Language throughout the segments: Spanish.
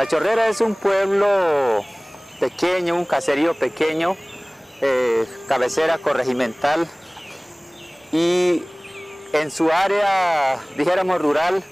La Chorrera es un pueblo pequeño, un caserío pequeño, eh, cabecera corregimental y en su área, dijéramos rural,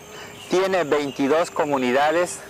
tiene 22 comunidades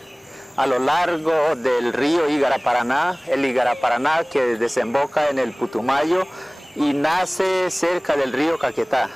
a lo largo del río Igaraparaná, el Igaraparaná que desemboca en el Putumayo y nace cerca del río Caquetá.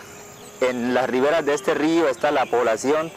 En las riberas de este río está la población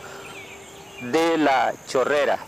de la Chorrera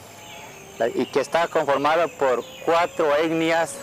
y que está conformada por cuatro etnias,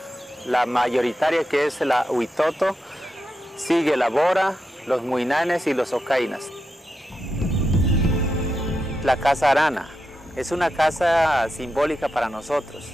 la mayoritaria que es la Huitoto, sigue la Bora, los Muinanes y los Ocainas. La Casa Arana es una casa simbólica para nosotros,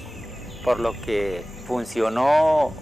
por lo que funcionó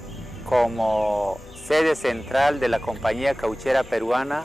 como sede central de la compañía cauchera peruana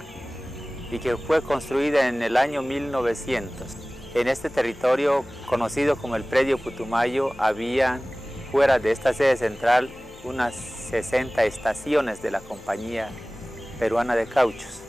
y que fue construida en el año 1900. En este territorio conocido como el predio Putumayo había fuera de esta sede central unas 60 estaciones de la compañía peruana de cauchos.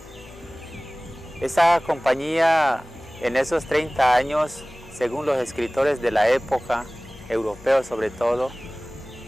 Esa compañía en esos 30 años, según los escritores de la época, europeos sobre todo,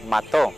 mató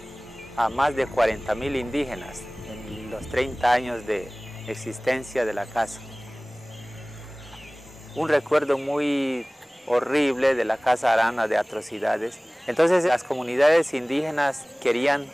a más de 40.000 indígenas en los 30 años de existencia de la casa un recuerdo muy horrible de la Casa Arana de atrocidades. Entonces las comunidades indígenas querían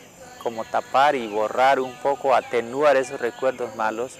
como tapar y borrar un poco, atenuar esos recuerdos malos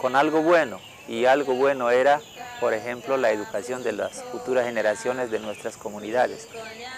con algo bueno. Y algo bueno era, por ejemplo, la educación de las futuras generaciones de nuestras comunidades.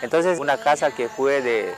Entonces una casa que fue de,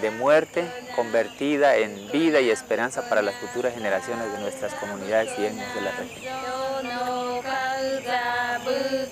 de muerte convertida en vida y esperanza para las futuras generaciones de nuestras comunidades y etnias de la región.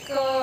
go.